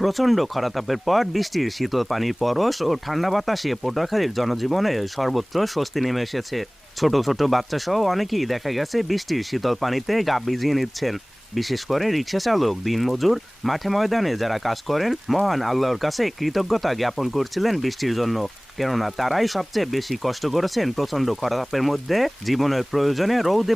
প্রচণ্ড খরাতাপের পর বৃষ্টির শীতল পানির পরশ ও ঠান্ডা বাতাসে পটুয়াখালীর জনজীবনে সর্বত্র স্বস্তি নেমে এসেছে। ছোট ছোট বাচ্চা সহ অনেকেই দেখা গেছে বৃষ্টির শীতল পানিতে গা ভিজিয়ে নিচ্ছেন। বিশেষ করে রিক্সা চালক দিনমজুর, মাঠে ময়দানে যারা কাজ করেন, মহান আল্লাহর কাছে কৃতজ্ঞতা জ্ঞাপন করছিলেন বৃষ্টির জন্য। কেননা তারাই সবচেয়ে বেশি কষ্ট করেছেন প্রচণ্ড খরাতাপের মধ্যে জীবনের প্রয়োজনে রৌদে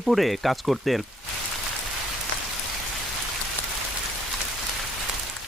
পুড়ে কাজ করতেন।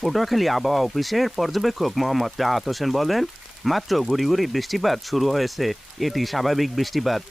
পটুয়াখালী আবহাওয়া অফিসের পর্যবেক্ষক মোহাম্মদ রাহাত হোসেন বলেন, মাত্র গুড়ি গুড়ি বৃষ্টিপাত শুরু হয়েছে। এটি স্বাভাবিক বৃষ্টিপাত।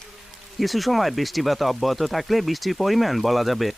কিছু সময় বৃষ্টিপাত অব্যাহত থাকলে বৃষ্টির পরিমাণ বলা যাবে।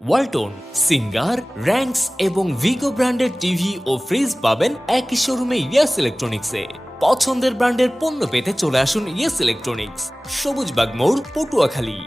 ওয়ালটন, সিঙ্গার, র্যাঙ্কস এবং ভিগো ব্র্যান্ডের টিভি ও ফ্রিজ পাবেন একই শোরুমে ইয়াস ইলেকট্রনিক্সে। পছন্দের ব্র্যান্ডের পণ্য পেতে চলে আসুন ইয়াস ইলেকট্রনিক্স। সবুজবাগ মোড় পটুয়াখালী।